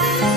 Bye.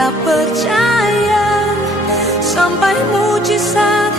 Kita percaya. Sampai mujizat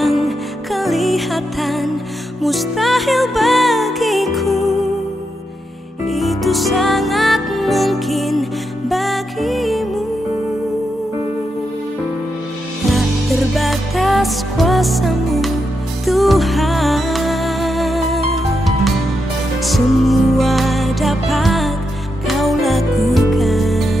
semua dapat kau lakukan.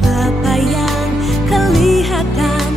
Apa yang kelihatan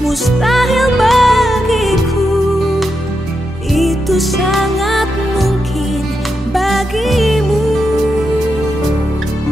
mustahil bagiku. Itu sangat mungkin bagimu.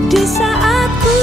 Di saat ku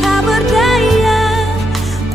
tak berdaya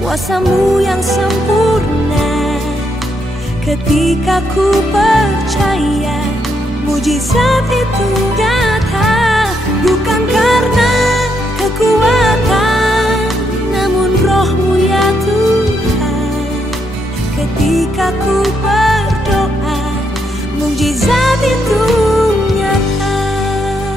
kuasamu yang sempurna. Ketika ku percaya Mujizat itu nyata bukan karena kekuatan Namun rohmu ya Tuhan. Ketika ku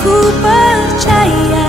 Ketika ku percaya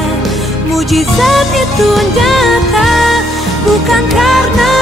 Mujizat itu nyata Bukan karena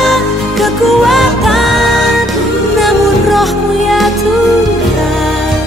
kekuatan Namun rohmu ya Tuhan.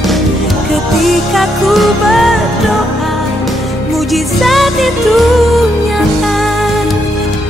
Ketika ku berdoa Mujizat itu nyata.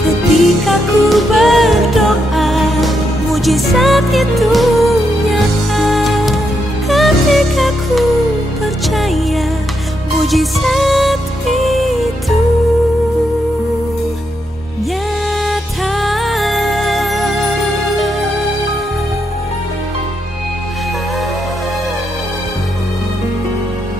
Ketika ku berdoa Mujizat itu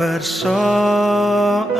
persoalan.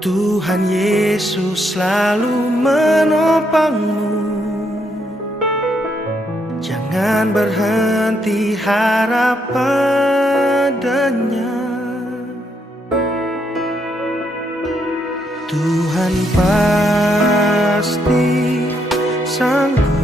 Tuhan Yesus selalu menopangmu. Jangan berhenti harap padanya. Tuhan pasti sanggup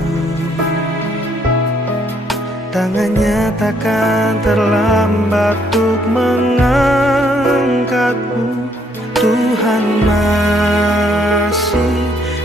Tangannya takkan terlambat untuk mengangkatmu. Tuhan masih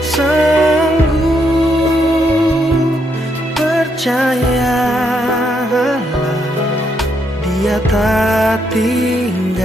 sanggup Percayalah Dia tak tinggalkanmu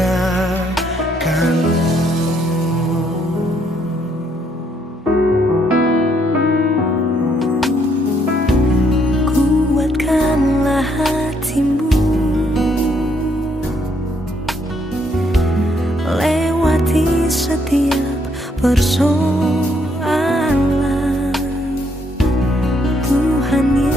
persoalan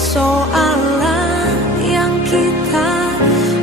persoalan yang kita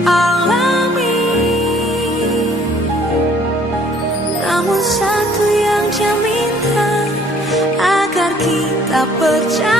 alami. Namun satu yang dia agar kita percaya.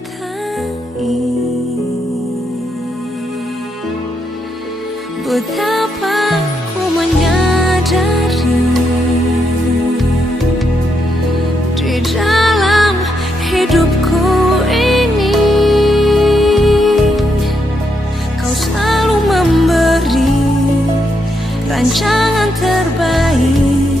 rancangan terbaik.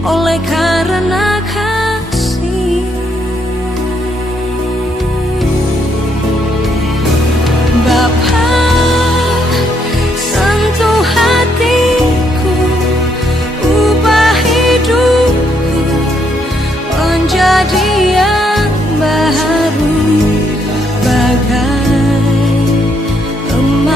Oleh karena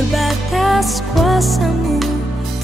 terbatas kuasamu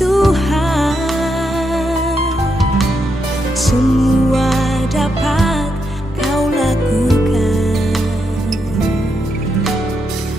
Tuhan. Semua dapat kau lakukan.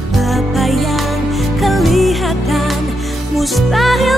Apa yang kelihatan mustahil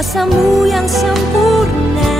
kuasamu yang sempurna.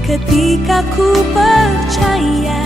Ketika ku percaya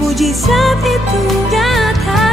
mujizat itu nyata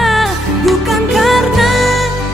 Bukan karena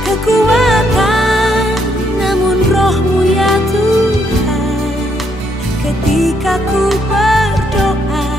kekuatan namun rohmu ya Tuhan. Ketika ku berdoa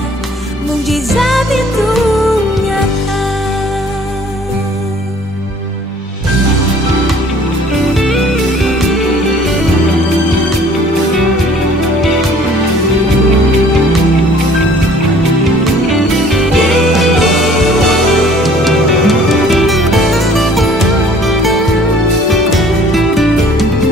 mujizat itu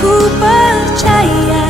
ku percaya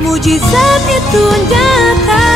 Mujizat itu nyata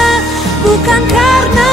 Bukan karena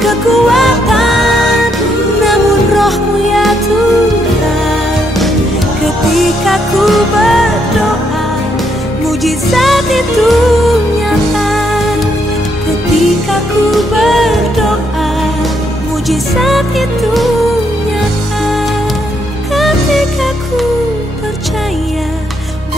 kekuatan Namun rohmu ya Tuhan. Ketika ku berdoa Mujizat itu nyata. Ketika ku berdoa Mujizat itu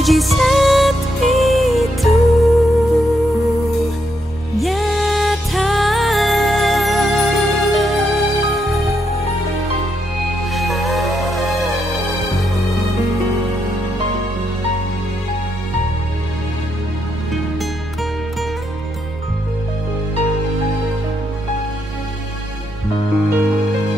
Mujizat itu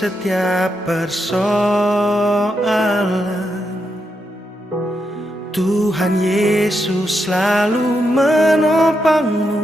setiap persoalan. Tuhan Yesus selalu menopangmu.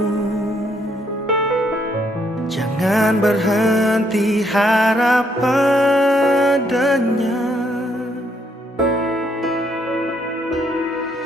Jangan berhenti harap padanya.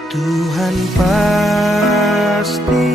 Tuhan pasti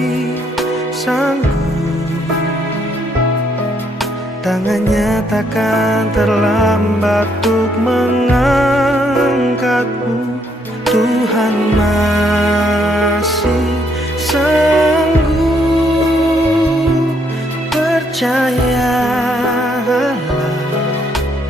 sanggup Tangannya takkan terlambat untuk mengangkatmu Tuhan masih sanggup Percayalah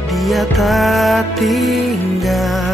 Dia tak tinggalkanmu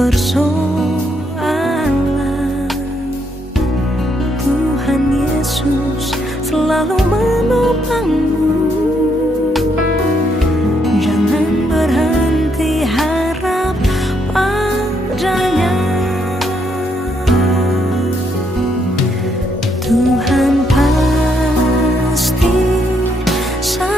persoalan. Tuhan Yesus selalu menopangmu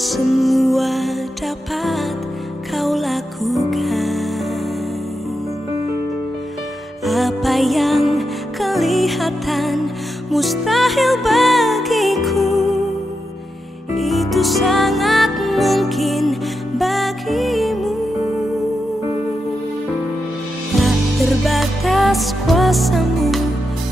Semua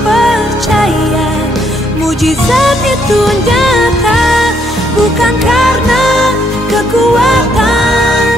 percaya Mujizat itu nyata Bukan karena kekuatan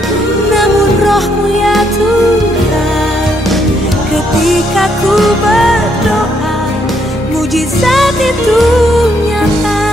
Namun rohmu ya Tuhan. Ketika ku berdoa Mujizat itu nyata.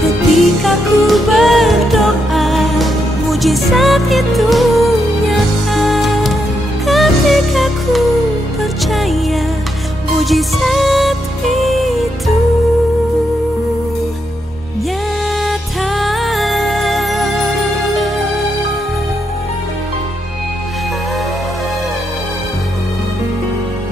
Ketika ku berdoa Mujizat itu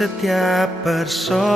Lewati setiap persoalan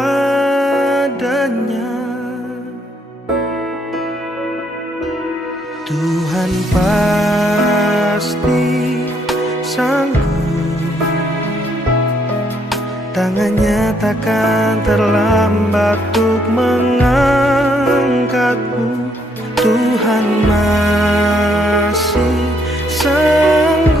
Takkan terlambat untuk mengangkatmu Tuhan masih sanggup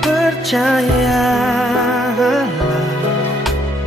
Percayalah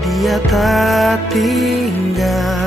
Dia tak tinggalkanmu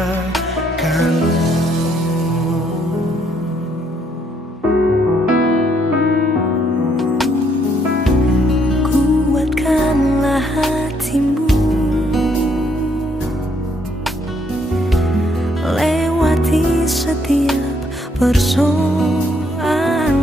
persoalan.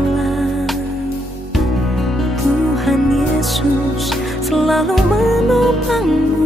Tuhan Yesus selalu menopangmu